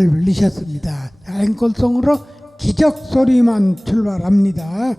잘 불리셨습니다. 자, 앵콜송으로 기적 소리만 출발합니다.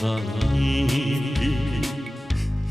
하나님이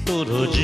떨어진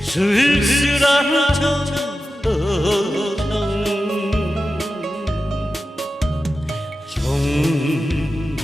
쓸쓸한 저정 정든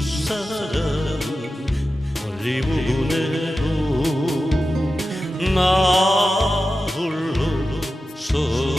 사람 멀리 보내고 나 홀로 서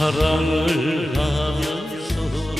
사랑을 하면서도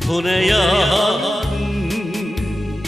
보내야 하는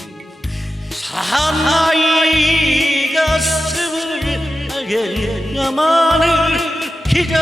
사나이 가슴을 알겠냐마는 기적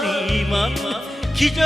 소리만 기적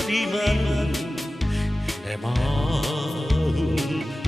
소리만 내 마음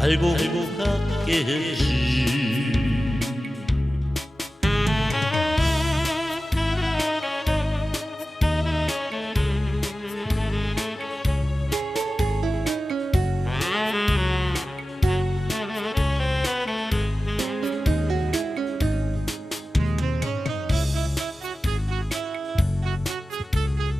알고 갔겠지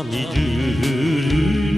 잠이 드는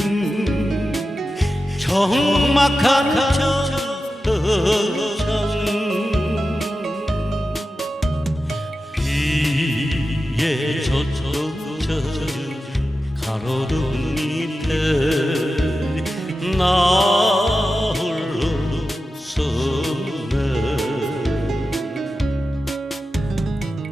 적막한 저정 비에 젖어젖은 가로등 밑에 나 홀로 서네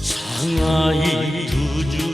상하이 두 주먹에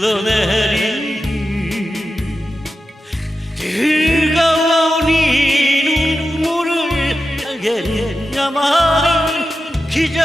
흘러내린 뜨거운 이 눈물을 알겠냐만 기적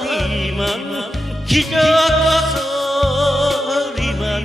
소리만 기적 소리만.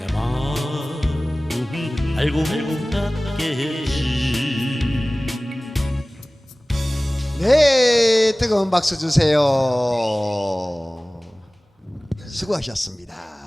내 마음 알고 갔겠지. 네, 뜨거운 박수 주세요. 수고하셨습니다.